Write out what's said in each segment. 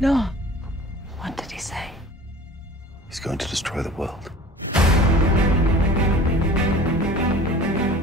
No. What did he say? He's going to destroy the world.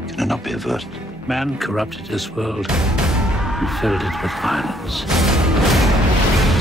Can it not be averted? Man corrupted this world and filled it with violence.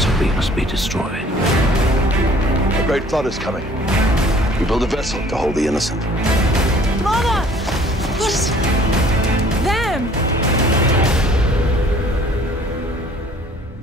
So we must be destroyed. A great flood is coming. We build a vessel to hold the innocent. Mama! What is... Them!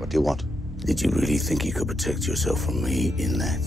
What do you want? Did you really think you could protect yourself from me in that?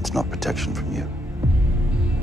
It's not protection from you.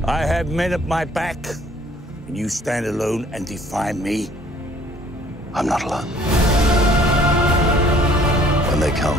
I have men at my back, and you stand alone and defy me? I'm not alone. When they come,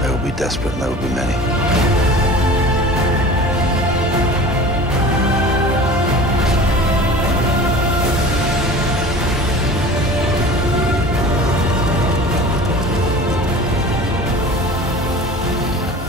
they will be desperate and there will be many.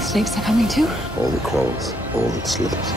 Snakes are coming too? All that crawls, all that slithers.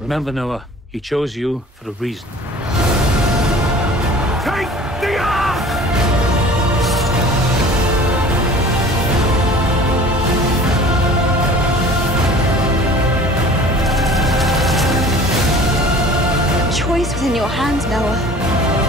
Remember, Noah, he chose you for a reason. Take the ark! Choice was in your hands, Noah.